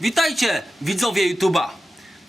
Witajcie widzowie YouTube'a.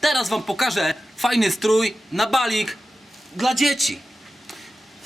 Teraz wam pokażę fajny strój na balik dla dzieci.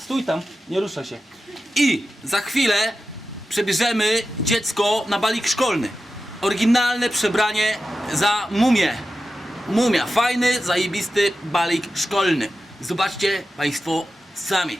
Stój tam, nie rusza się. I za chwilę przebierzemy dziecko na balik szkolny. Oryginalne przebranie za mumię. Mumia, fajny, zajebisty balik szkolny. Zobaczcie Państwo sami.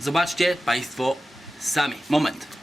Zobaczcie Państwo sami. Moment.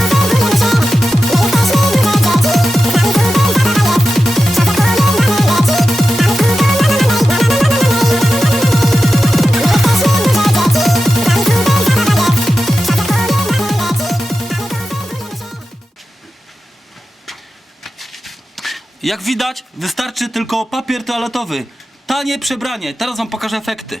Jak widać, wystarczy tylko papier toaletowy. Tanie przebranie. Teraz wam pokażę efekty.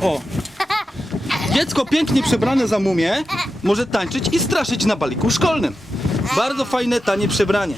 O! Dziecko pięknie przebrane za mumię może tańczyć i straszyć na baliku szkolnym. Bardzo fajne, tanie przebranie.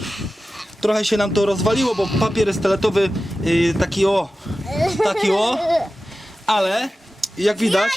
Trochę się nam to rozwaliło, bo papier jest toaletowy yy, taki o, taki o, ale jak widać,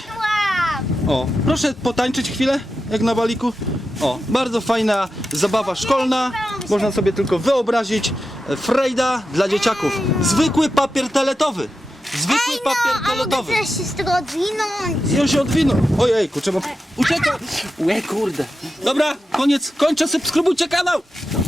o, proszę potańczyć chwilę, jak na baliku. O, bardzo fajna zabawa szkolna. Można sobie tylko wyobrazić e, Frejda dla dzieciaków. Zwykły papier toaletowy. Zwykły papier A mogę toaletowy. coś się z tego odwinąć? On się odwinął. Ojejku, trzeba... Uciekaj! Łe, kurde. Dobra, koniec. Kończę, subskrybujcie kanał.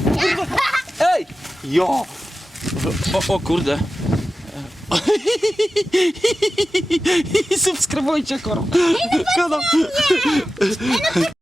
Kurwa. Ej! Jo! O, o kurde. Subskrybujcie, kurwa. Kanał.